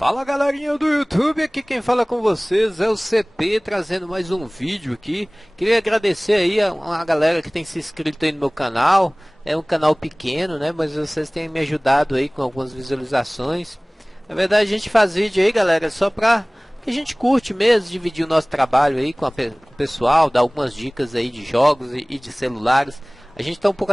Fala galerinha do YouTube, aqui quem fala com vocês é o CP trazendo mais um vídeo aqui. Queria agradecer aí a, a galera que tem se inscrito aí no meu canal. É um canal pequeno, né, mas vocês têm me ajudado aí com algumas visualizações. Na verdade a gente faz vídeo aí, galera, só pra que a gente curte mesmo, dividir o nosso trabalho aí com, a, com o pessoal, dar algumas dicas aí de jogos e, e de celulares. A gente está um pouco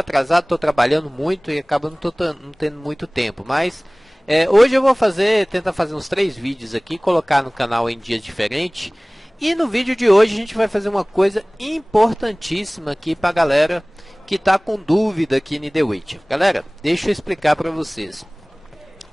atrasado, estou trabalhando muito e acaba não, tô, não tendo muito tempo, mas é, hoje eu vou fazer, tentar fazer uns três vídeos aqui, colocar no canal em dias diferentes. E no vídeo de hoje a gente vai fazer uma coisa importantíssima aqui para a galera que está com dúvida aqui em The Witcher. Galera, deixa eu explicar para vocês.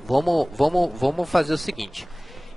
Vamos, vamos, vamos fazer o seguinte.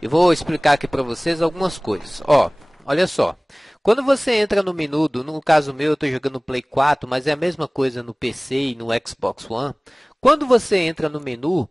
Eu vou explicar aqui para vocês algumas coisas. Ó, olha só. Quando você entra no menu, do, no caso meu eu estou jogando Play 4, mas é a mesma coisa no PC e no Xbox One. Quando você entra no menu,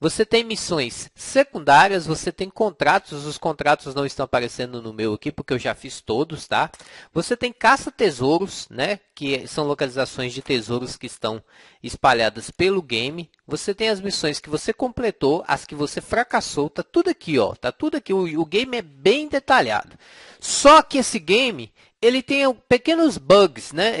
você tem missões secundárias, você tem contratos, os contratos não estão aparecendo no meu aqui porque eu já fiz todos, tá? Você tem caça-tesouros, né, que são localizações de tesouros que estão espalhadas pelo game. Você tem as missões que você completou, as que você fracassou, tá tudo aqui, ó, tá tudo aqui. O, o game é bem detalhado. Só que esse game, ele tem pequenos bugs, né?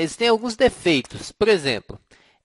Eles têm alguns defeitos. Por exemplo,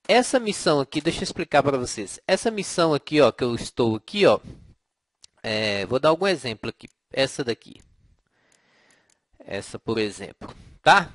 essa missão aqui, deixa eu explicar para vocês. Essa missão aqui, ó, que eu estou aqui, ó, é, vou dar algum exemplo aqui. Essa daqui. Essa, por exemplo, tá?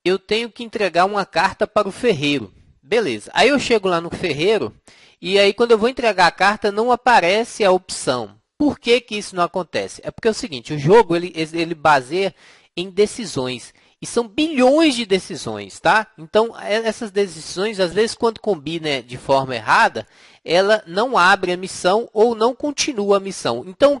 Eu tenho que entregar uma carta para o ferreiro. Beleza. Aí eu chego lá no ferreiro e aí quando eu vou entregar a carta não aparece a opção. Por que, que isso não acontece? É porque é o seguinte, o jogo ele, ele baseia em decisões. E são bilhões de decisões, tá? Então, essas decisões, às vezes, quando combina de forma errada, ela não abre a missão ou não continua a missão. Então, o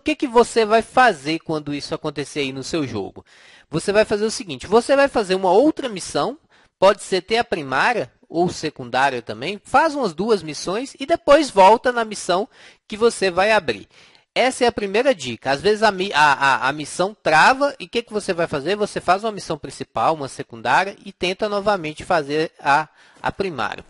que, que você vai fazer quando isso acontecer aí no seu jogo? Você vai fazer o seguinte, você vai fazer uma outra missão, pode ser ter a primária ou secundária também, faz umas duas missões e depois volta na missão que você vai abrir. Essa é a primeira dica. Às vezes a, a, a missão trava e o que, que você vai fazer? Você faz uma missão principal, uma secundária e tenta novamente fazer a, a primária.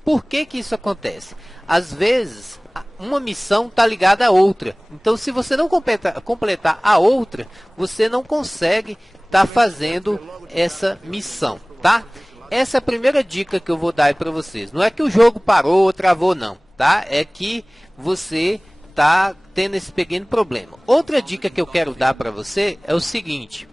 Por que, que isso acontece? Às vezes uma missão está ligada a outra. Então se você não completa, completar a outra, você não consegue estar tá fazendo essa missão, tá? Essa é a primeira dica que eu vou dar para vocês. Não é que o jogo parou ou travou não, tá? É que você está tendo esse pequeno problema. Outra dica que eu quero dar para você é o seguinte.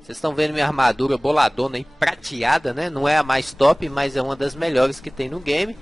Vocês estão vendo minha armadura boladona e prateada, né? Não é a mais top, mas é uma das melhores que tem no game.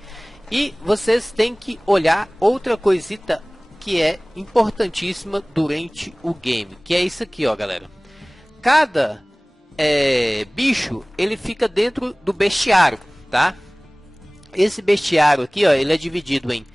E vocês têm que olhar outra coisita que é importantíssima durante o game, que é isso aqui, ó, galera. Cada é, bicho ele fica dentro do bestiário, tá? Esse bestiário aqui, ó, ele é dividido em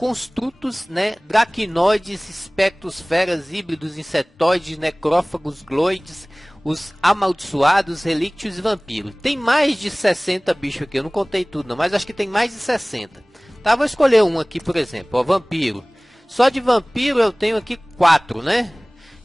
construtos, né, dracnoides, espectros, feras, híbridos, insetoides, necrófagos, gloides, os amaldiçoados, relíquios e vampiros. Tem mais de 60 bichos aqui, eu não contei tudo não, mas acho que tem mais de 60. Tá, vou escolher um aqui, por exemplo, ó, vampiro. Só de vampiro eu tenho aqui quatro, né?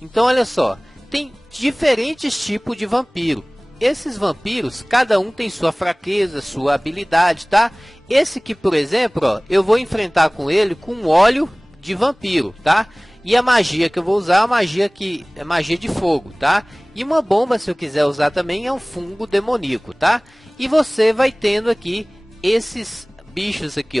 Então olha só, tem diferentes tipos de vampiro. Esses vampiros, cada um tem sua fraqueza, sua habilidade, tá? Esse aqui, por exemplo, ó, eu vou enfrentar com ele com óleo de vampiro, tá? E a magia que eu vou usar é a magia que é magia de fogo, tá? E uma bomba, se eu quiser usar também, é um fungo demoníaco, tá? E você vai tendo aqui esses bichos aqui,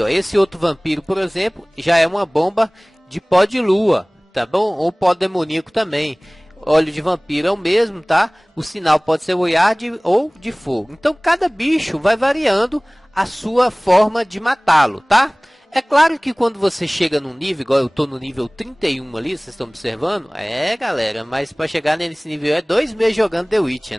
ó. Esse outro vampiro, por exemplo, já é uma bomba de pó de lua, tá bom? Ou pó demoníaco também óleo de vampiro é o mesmo, tá? O sinal pode ser olhar de, ou de fogo. Então cada bicho vai variando a sua forma de matá-lo, tá? É claro que quando você chega num nível, igual eu tô no nível 31 ali, vocês estão observando? É, galera, mas para chegar nesse nível é dois meses jogando The Witcher,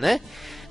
né?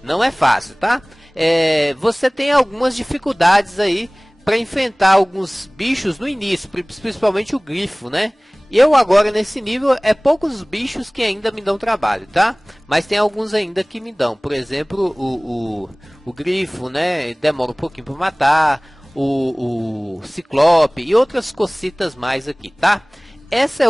Não é fácil, tá? É, você tem algumas dificuldades aí para enfrentar alguns bichos no início, principalmente o grifo, né? Eu agora nesse nível é poucos bichos que ainda me dão trabalho, tá? Mas tem alguns ainda que me dão. Por exemplo, o, o, o grifo, né? Demora um pouquinho para matar. O, o ciclope e outras cocitas mais aqui, tá? Essa é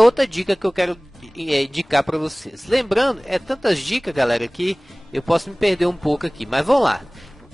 outra dica que eu quero é, indicar para vocês. Lembrando, é tantas dicas, galera, que eu posso me perder um pouco aqui. Mas vamos lá.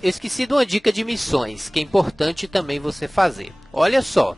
Eu esqueci de uma dica de missões, que é importante também você fazer. Olha só.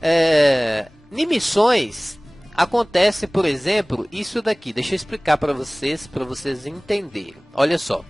É, em missões, Acontece, por exemplo, isso daqui. Deixa eu explicar para vocês, para vocês entenderem. Olha só.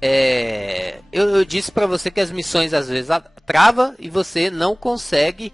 É, eu, eu, disse para você que as missões às vezes trava e você não consegue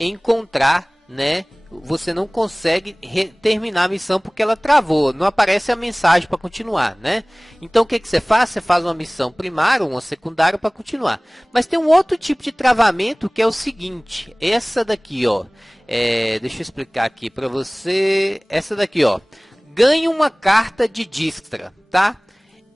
encontrar, né? Você não consegue terminar a missão porque ela travou, não aparece a mensagem para continuar, né? Então o que, que você faz? Você faz uma missão primária ou uma secundária para continuar. Mas tem um outro tipo de travamento que é o seguinte: essa daqui, ó. É, deixa eu explicar aqui para você. Essa daqui, ó. Ganhe uma carta de Dijkstra, tá?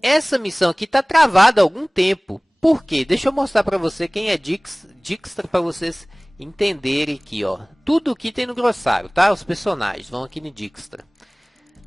Essa missão aqui está travada há algum tempo. Por quê? Deixa eu mostrar para você quem é Dijkstra para vocês entenderem aqui, ó. Tudo aqui tem no glossário, tá? Os personagens vão aqui no Dijkstra.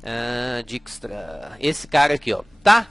Ah, Dijkstra. Esse cara aqui, ó, tá?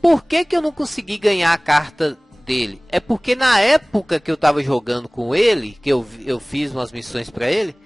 Por que, que eu não consegui ganhar a carta dele? É porque na época que eu estava jogando com ele, que eu, eu fiz umas missões para ele,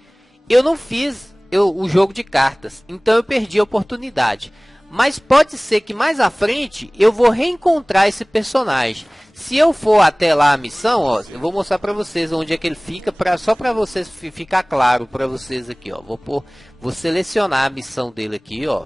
eu não fiz eu, o jogo de cartas. Então eu perdi a oportunidade. Mas pode ser que mais à frente eu vou reencontrar esse personagem. Se eu for até lá a missão, ó, eu vou mostrar para vocês onde é que ele fica, pra, só para vocês ficar claro para vocês aqui, ó. Vou pôr, vou selecionar a missão dele aqui, ó,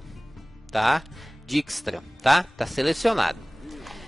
tá? Dijkstra, tá? Tá selecionado.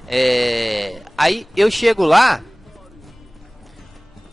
É, aí eu chego lá.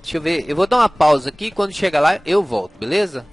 Deixa eu ver, eu vou dar uma pausa aqui. Quando chegar lá, eu volto, beleza?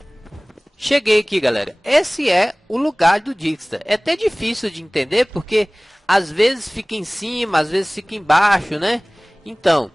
Cheguei aqui, galera. Esse é o lugar do Dijkstra. É até difícil de entender porque às vezes fica em cima, às vezes fica embaixo, né? Então,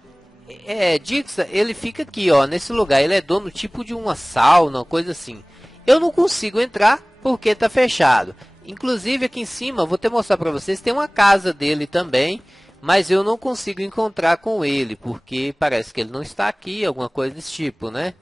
é, Dijkstra, ele fica aqui, ó, nesse lugar. Ele é dono tipo de uma sauna, uma coisa assim. Eu não consigo entrar porque tá fechado. Inclusive aqui em cima, vou te mostrar para vocês, tem uma casa dele também, mas eu não consigo encontrar com ele, porque parece que ele não está aqui, alguma coisa desse tipo, né?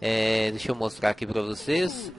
É, deixa eu mostrar aqui para vocês.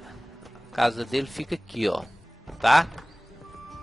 A casa dele fica aqui, ó. Tá?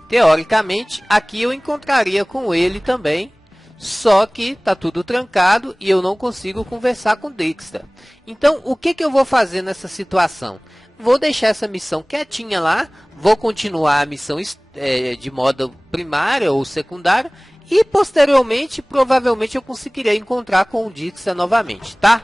Teoricamente, aqui eu encontraria com ele também. Só que tá tudo trancado e eu não consigo conversar com Dexter. Então, o que, que eu vou fazer nessa situação? Vou deixar essa missão quietinha lá. Vou continuar a missão é, de modo primária ou secundária. E posteriormente, provavelmente eu conseguirei encontrar com o Dixon novamente, tá?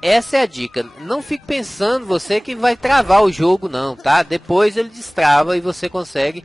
Essa é a dica. Não fique pensando você que vai travar o jogo não, tá? Depois ele destrava e você consegue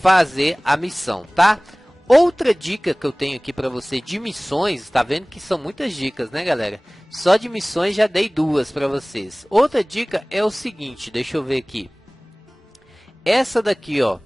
fazer a missão, tá? Outra dica que eu tenho aqui para você de missões, tá vendo que são muitas dicas, né, galera? Só de missões já dei duas para vocês. Outra dica é o seguinte, deixa eu ver aqui. Essa daqui, ó.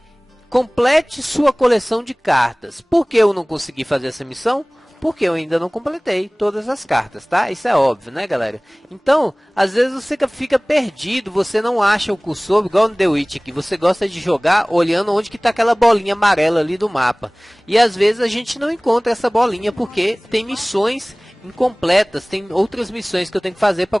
Complete sua coleção de cartas. Por que eu não consegui fazer essa missão? Porque eu ainda não completei todas as cartas, tá? Isso é óbvio, né, galera? Então, às vezes você fica perdido, você não acha o cursor, igual no The Witch aqui, você gosta de jogar olhando onde que tá aquela bolinha amarela ali do mapa. E às vezes a gente não encontra essa bolinha porque tem missões incompletas, tem outras missões que eu tenho que fazer para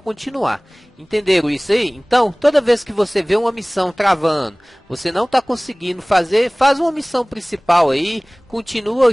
continuar. Entenderam isso aí? Então, toda vez que você vê uma missão travando, você não está conseguindo fazer, faz uma missão principal aí, continua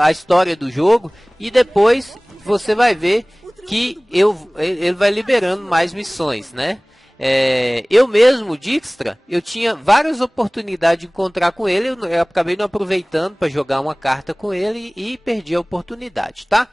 a história do jogo e depois você vai ver que eu, ele vai liberando mais missões, né? É, eu mesmo, Dijkstra, eu tinha várias oportunidades de encontrar com ele, eu, eu acabei não aproveitando para jogar uma carta com ele e perdi a oportunidade, tá?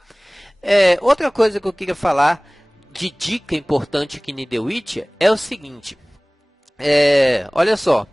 É, outra coisa que eu queria falar de dica importante aqui em The Witcher é o seguinte. É, olha só.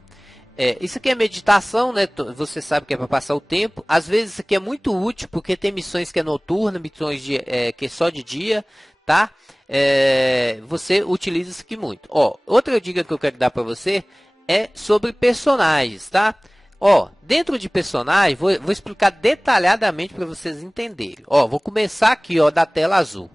É, isso aqui é meditação, né? Você sabe que é para passar o tempo. Às vezes isso aqui é muito útil porque tem missões que é noturna, missões de, é, que é só de dia, tá? É, você utiliza isso aqui muito. Ó, outra dica que eu quero dar para você é sobre personagens, tá? Ó, dentro de personagem, vou, vou explicar detalhadamente para vocês entenderem. Ó, vou começar aqui, ó, da tela azul.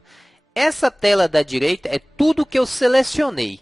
Essa tela da direita é tudo que eu selecionei.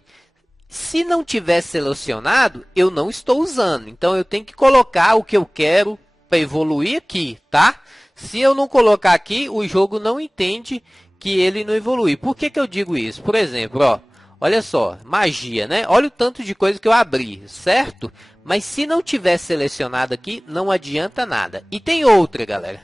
Se não tiver selecionado, eu não estou usando. Então, eu tenho que colocar o que eu quero para evoluir aqui, tá? Se eu não colocar aqui, o jogo não entende que ele não evolui. Por que, que eu digo isso? Por exemplo, ó, olha só, magia, né? Olha o tanto de coisa que eu abri, certo? Mas se não tiver selecionado aqui, não adianta nada. E tem outra, galera.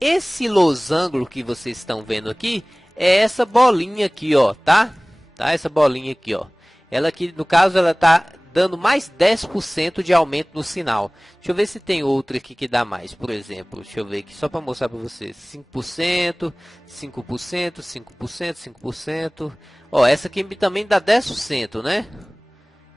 Esse losango que vocês estão vendo aqui é essa bolinha aqui, ó, tá? Tá? Essa bolinha aqui, ó. Ela aqui, no caso, ela tá dando mais 10% de aumento no sinal. Deixa eu ver se tem outra aqui que dá mais, por exemplo. Deixa eu ver aqui só para mostrar para vocês. 5%, 5%, 5%, 5%. Ó, essa aqui também dá 10%, né?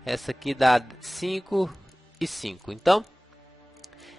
Essa aqui dá 5 e 5. Então,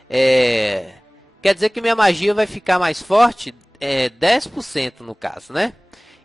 é, quer dizer que minha magia vai ficar mais forte? É 10% no caso, né?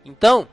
Então,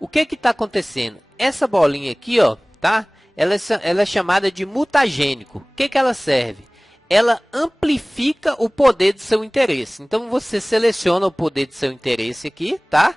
o que que está acontecendo? Essa bolinha aqui, ó, tá? Ela é, ela é chamada de mutagênico. O que que ela serve? Ela amplifica o poder do seu interesse. Então, você seleciona o poder do seu interesse aqui, tá?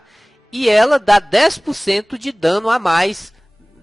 E ela dá 10% de dano a mais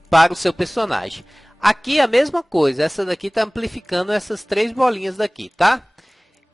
para o seu personagem. Aqui a mesma coisa, essa daqui está amplificando essas três bolinhas daqui, tá?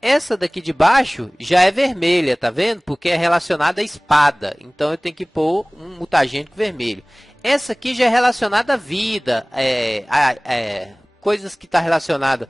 Essa daqui de baixo já é vermelha, tá vendo? Porque é relacionada à espada, então eu tenho que pôr um mutagênico vermelho. Essa aqui já é relacionada à vida, é, a, é, coisas que está relacionada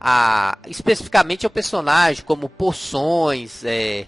a, especificamente ao personagem, como poções, é,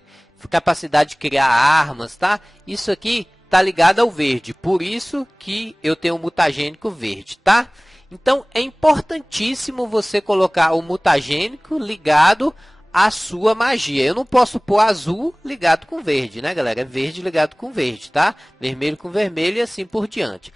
capacidade de criar armas, tá? Isso aqui está ligada ao verde. Por isso que eu tenho um mutagênico verde, tá? Então é importantíssimo você colocar o mutagênico ligado à sua magia. Eu não posso pôr azul ligado com verde, né, galera? É verde ligado com verde, tá? Vermelho com vermelho e assim por diante.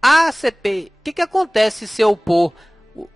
A CP, o que, que acontece se eu pôr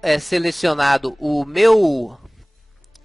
é, selecionado o meu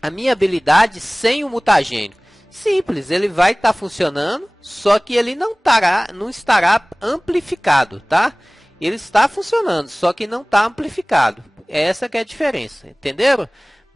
a minha habilidade sem o mutagênico? Simples, ele vai estar tá funcionando, só que ele não, tará, não estará amplificado, tá? Ele está funcionando, só que não está amplificado. Essa que é a diferença, entenderam?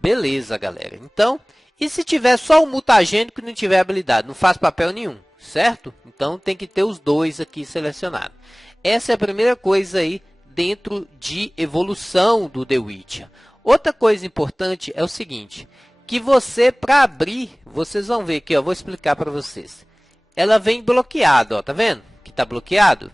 Beleza, galera. Então, e se tiver só o mutagênico e não tiver habilidade? Não faz papel nenhum, certo? Então, tem que ter os dois aqui selecionados. Essa é a primeira coisa aí dentro de evolução do The Witcher. Outra coisa importante é o seguinte, que você, para abrir, vocês vão ver aqui, ó, vou explicar para vocês. Ela vem bloqueada, ó, tá vendo? Que está bloqueado.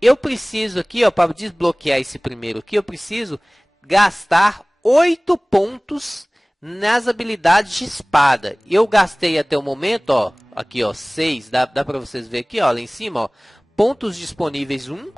Eu preciso aqui, ó, para desbloquear esse primeiro aqui, eu preciso gastar 8 pontos nas habilidades de espada. Eu gastei até o momento, ó, aqui, ó, 6, dá, dá para vocês ver aqui, ó, lá em cima, ó, pontos disponíveis 1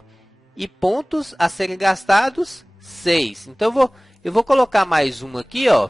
e pontos a serem gastados 6. Então eu vou, eu vou colocar mais um aqui, ó,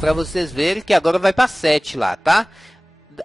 para vocês verem que agora vai para 7 lá, tá?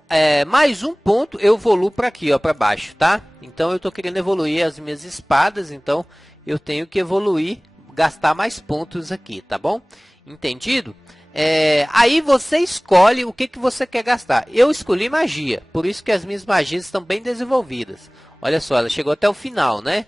É, mais um ponto eu evoluo para aqui, ó, para baixo, tá? Então eu estou querendo evoluir as minhas espadas, então eu tenho que evoluir, gastar mais pontos aqui, tá bom? Entendido? É, aí você escolhe o que, que você quer gastar. Eu escolhi magia, por isso que as minhas magias estão bem desenvolvidas. Olha só, ela chegou até o final, né?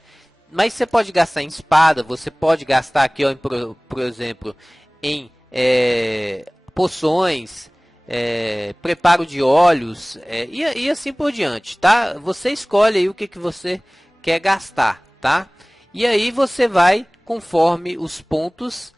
Mas você pode gastar em espada, você pode gastar aqui, ó, por, por exemplo, em é, poções, é, preparo de óleos é, e, e, assim por diante, tá? Você escolhe aí o que, que você quer gastar, tá? E aí você vai conforme os pontos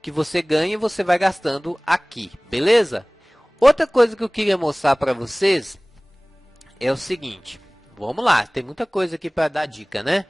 que você ganha, você vai gastando aqui, beleza? Outra coisa que eu queria mostrar para vocês é o seguinte. Vamos lá, tem muita coisa aqui para dar dica, né?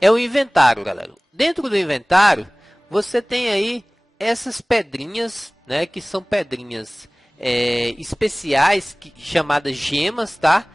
É o inventário, galera. Dentro do inventário, você tem aí essas pedrinhas, né, que são pedrinhas é, especiais, que, chamadas gemas, tá?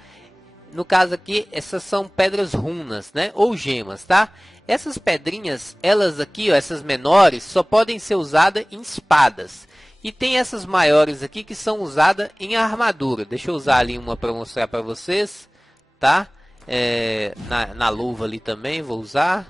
No caso aqui, essas são pedras runas, né, ou gemas, tá? Essas pedrinhas, elas aqui, ó, essas menores, só podem ser usadas em espadas. E tem essas maiores aqui que são usadas em armadura. Deixa eu usar ali uma para mostrar para vocês, tá? É, na, na luva ali também vou usar.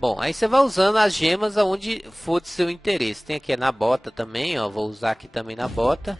Bom, aí você vai usando as gemas aonde for de seu interesse. Tem aqui na bota também, ó. Vou usar aqui também na bota.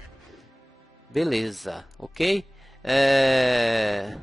Beleza, ok? É...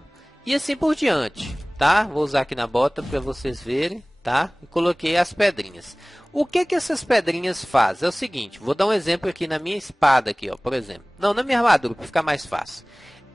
E assim por diante, tá? Vou usar aqui na bota para vocês verem, tá? E coloquei as pedrinhas. O que que essas pedrinhas fazem? É o seguinte, vou dar um exemplo aqui na minha espada aqui, ó, por exemplo. Não, na minha armadura, para ficar mais fácil.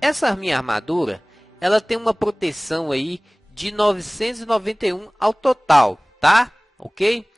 Essa minha armadura, ela tem uma proteção aí de 991 ao total, tá? Ok?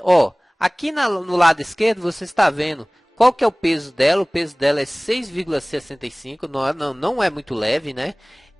Ó, aqui na, no lado esquerdo você está vendo qual que é o peso dela. O peso dela é 6,65, não, é, não, não é muito leve, né?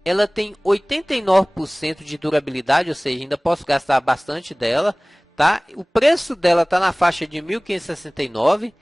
Ela tem 89% de durabilidade, ou seja, ainda posso gastar bastante dela, tá? O preço dela está na faixa de 1.569.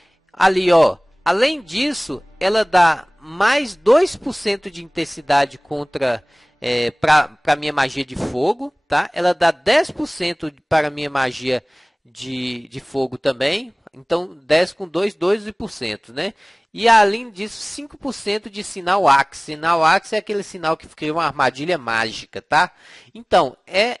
Ali, ó, além disso, ela dá mais 2% de intensidade contra é, para minha magia de fogo, tá? Ela dá 10% para minha magia de, de fogo também. Então, 10 com 2, 12%, né? E além disso, 5% de sinal Axe. Sinal Axe é aquele sinal que cria uma armadilha mágica, tá? Então, é,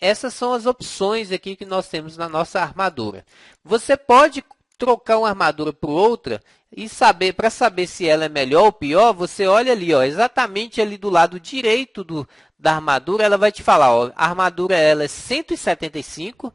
essas são as opções aqui que nós temos na nossa armadura. Você pode trocar uma armadura por outra e saber para saber se ela é melhor ou pior, você olha ali, ó, exatamente ali do lado direito do, da armadura, ela vai te falar, ó, a armadura ela é 175,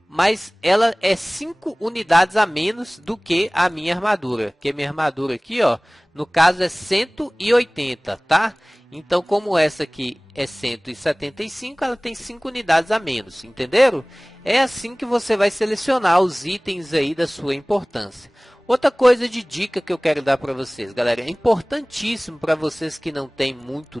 mas ela é 5 unidades a menos do que a minha armadura, que minha armadura aqui, ó, no caso é 180, tá? Então, como essa aqui é 175, ela tem 5 unidades a menos, entenderam? É assim que você vai selecionar os itens aí da sua importância. Outra coisa de dica que eu quero dar para vocês, galera, é importantíssimo para vocês que não têm muito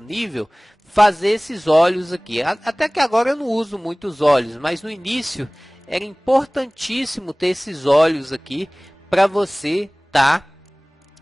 nível, fazer esses olhos aqui. Até que agora eu não uso muitos olhos, mas no início era importantíssimo ter esses olhos aqui para você tá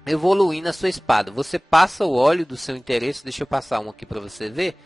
evoluindo a sua espada. Você passa o óleo do seu interesse, deixa eu passar um aqui para você ver,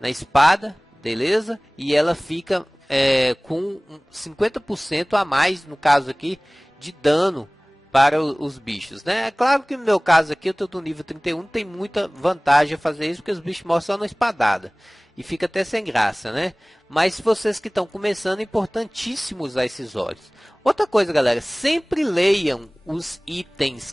na espada, beleza? E ela fica é, com 50% a mais, no caso aqui, de dano para os bichos, né? É claro que no meu caso aqui, eu estou no nível 31, tem muita vantagem fazer isso, porque os bichos mostram na espadada. E fica até sem graça, né? Mas vocês que estão começando, é importantíssimo usar esses olhos. Outra coisa, galera, sempre leiam os itens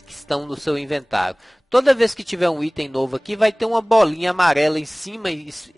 que estão no seu inventário. Toda vez que tiver um item novo aqui, vai ter uma bolinha amarela em cima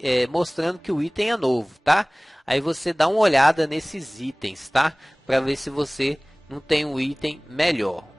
é, mostrando que o item é novo, tá? Aí você dá uma olhada nesses itens, tá? Para ver se você não tem um item melhor.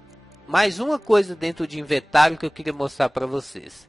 Mais uma coisa dentro de inventário que eu queria mostrar para vocês.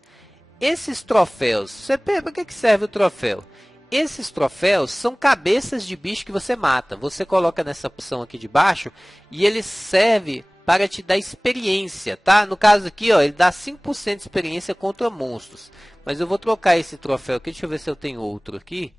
Esses troféus, você para que serve o troféu? Esses troféus são cabeças de bicho que você mata. Você coloca nessa opção aqui de baixo e ele serve para te dar experiência, tá? No caso aqui, ó, ele dá 5% de experiência contra monstros. Mas eu vou trocar esse troféu aqui, deixa eu ver se eu tenho outro aqui.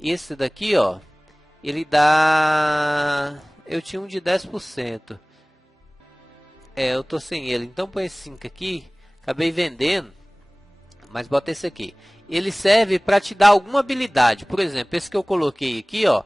Esse daqui, ó, ele dá... Eu tinha um de 10%. É, eu tô sem ele. Então põe esse 5 aqui. Acabei vendendo. Mas bota esse aqui ele serve para te dar alguma habilidade. Por exemplo, esse que eu coloquei aqui, ó,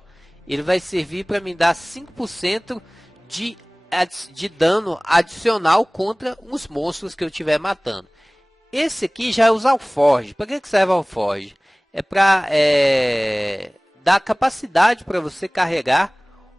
ele vai servir para me dar 5% de, de dano adicional contra os monstros que eu estiver matando. Esse aqui já é os alforge. Para que, que serve o alforge? É para é, dar capacidade para você carregar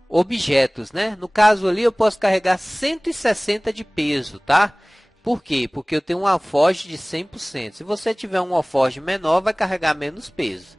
objetos, né? No caso ali eu posso carregar 160 de peso, tá? Por quê? Porque eu tenho um alforge de 100%. Se você tiver um alforge menor, vai carregar menos peso.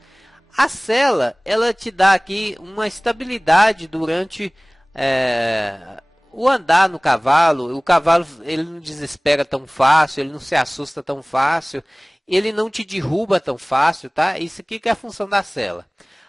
A cela, ela te dá aqui uma estabilidade durante é, o andar no cavalo. O cavalo ele não desespera tão fácil, ele não se assusta tão fácil, ele não te derruba tão fácil, tá? Isso aqui que é a função da cela.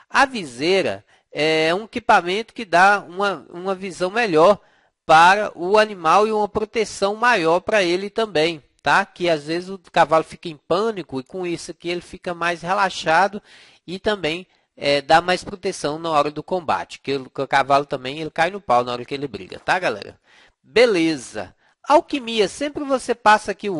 A viseira é um equipamento que dá uma, uma visão melhor para o animal e uma proteção maior para ele também, tá? Que às vezes o cavalo fica em pânico e com isso aqui ele fica mais relaxado e também é, dá mais proteção na hora do combate, que o, o cavalo também ele cai no pau na hora que ele briga, tá, galera? Beleza. Alquimia, sempre você passa aqui o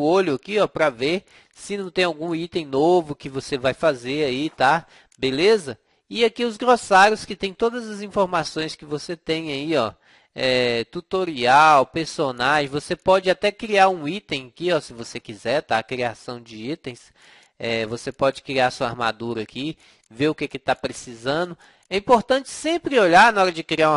olho aqui, ó, para ver se não tem algum item novo que você vai fazer aí, tá? Beleza? E aqui os grossários que tem todas as informações que você tem aí, ó é, tutorial, personagem. Você pode até criar um item aqui, ó, se você quiser, tá? A criação de itens. É, você pode criar sua armadura aqui, ver o que está precisando. É importante sempre olhar na hora de criar uma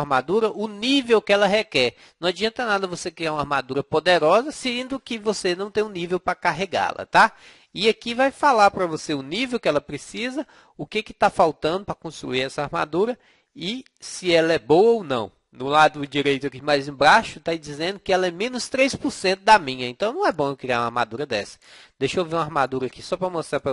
armadura o nível que ela requer. Não adianta nada você criar uma armadura poderosa, sendo que você não tem um nível para carregá-la, tá? E aqui vai falar para você o nível que ela precisa, o que está faltando para construir essa armadura e se ela é boa ou não no lado direito aqui mais embaixo, está dizendo que ela é menos 3% da minha. Então não é bom criar uma armadura dessa. Deixa eu ver uma armadura aqui só para mostrar para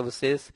vocês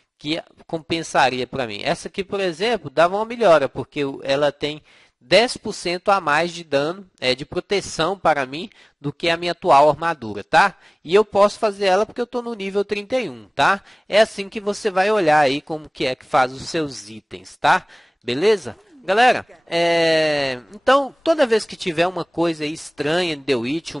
que compensaria para mim. Essa aqui, por exemplo, dava uma melhora, porque ela tem 10% a mais de dano, é, de proteção para mim, do que a minha atual armadura, tá? E eu posso fazer ela porque eu estou no nível 31, tá? É assim que você vai olhar aí como que é que faz os seus itens, tá? Beleza? Galera, é... então toda vez que tiver uma coisa estranha The Witch, um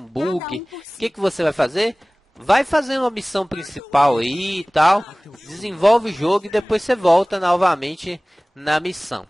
bug, o que, que você vai fazer? Vai fazer uma missão principal aí e tal, desenvolve o jogo e depois você volta novamente na missão.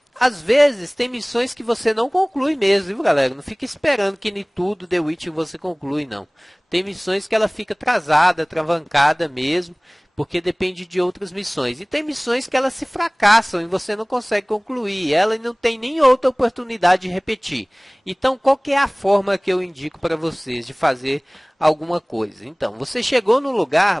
Às vezes tem missões que você não conclui mesmo, viu galera? Não fica esperando que nem tudo The Witch você conclui, não. Tem missões que ela fica atrasada, travancada mesmo, porque depende de outras missões. E tem missões que elas se fracassam e você não consegue concluir, ela não tem nem outra oportunidade de repetir. Então, qual é a forma que eu indico para vocês de fazer alguma coisa? Então, você chegou no lugar,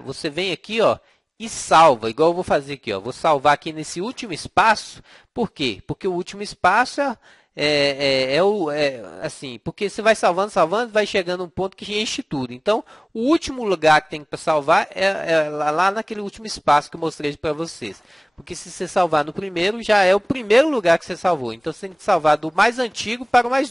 você vem aqui, ó, e salva, igual eu vou fazer aqui, ó. Vou salvar aqui nesse último espaço. Por quê? Porque o último espaço é é, é, é, o, é, assim, porque você vai salvando, salvando, vai chegando um ponto que enche tudo. Então, o último lugar que tem para salvar é, é, lá naquele último espaço que eu mostrei para vocês. Porque se você salvar no primeiro, já é o primeiro lugar que você salvou. Então, você tem que salvar do mais antigo para o mais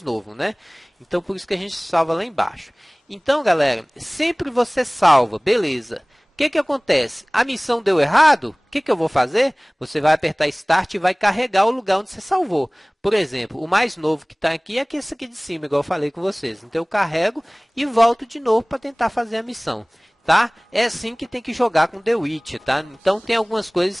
novo, né? Então, por isso que a gente salva lá embaixo. Então, galera, sempre você salva, beleza. O que, que acontece? A missão deu errado? O que, que eu vou fazer? Você vai apertar Start e vai carregar o lugar onde você salvou. Por exemplo, o mais novo que está aqui é esse aqui de cima, igual eu falei com vocês. Então, eu carrego e volto de novo para tentar fazer a missão. Tá? É assim que tem que jogar com The Witch, tá? Então, tem algumas coisas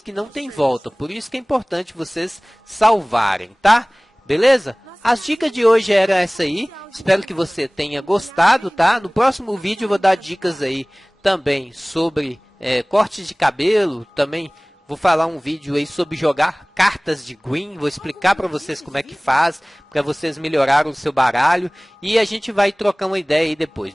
que não tem volta. Por isso que é importante vocês salvarem, tá? Beleza? As dicas de hoje eram essa aí. Espero que você tenha gostado, tá? No próximo vídeo eu vou dar dicas aí também sobre é, cortes de cabelo, também vou falar um vídeo aí sobre jogar cartas de green, vou explicar para vocês como é que faz, para vocês melhorarem o seu baralho, e a gente vai trocar uma ideia aí depois,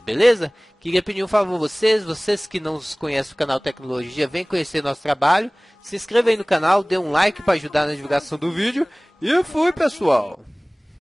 beleza? Queria pedir um favor a vocês, vocês que não conhecem o canal Tecnologia, vem conhecer nosso trabalho, se inscreva aí no canal, dê um like para ajudar na divulgação do vídeo, e fui pessoal!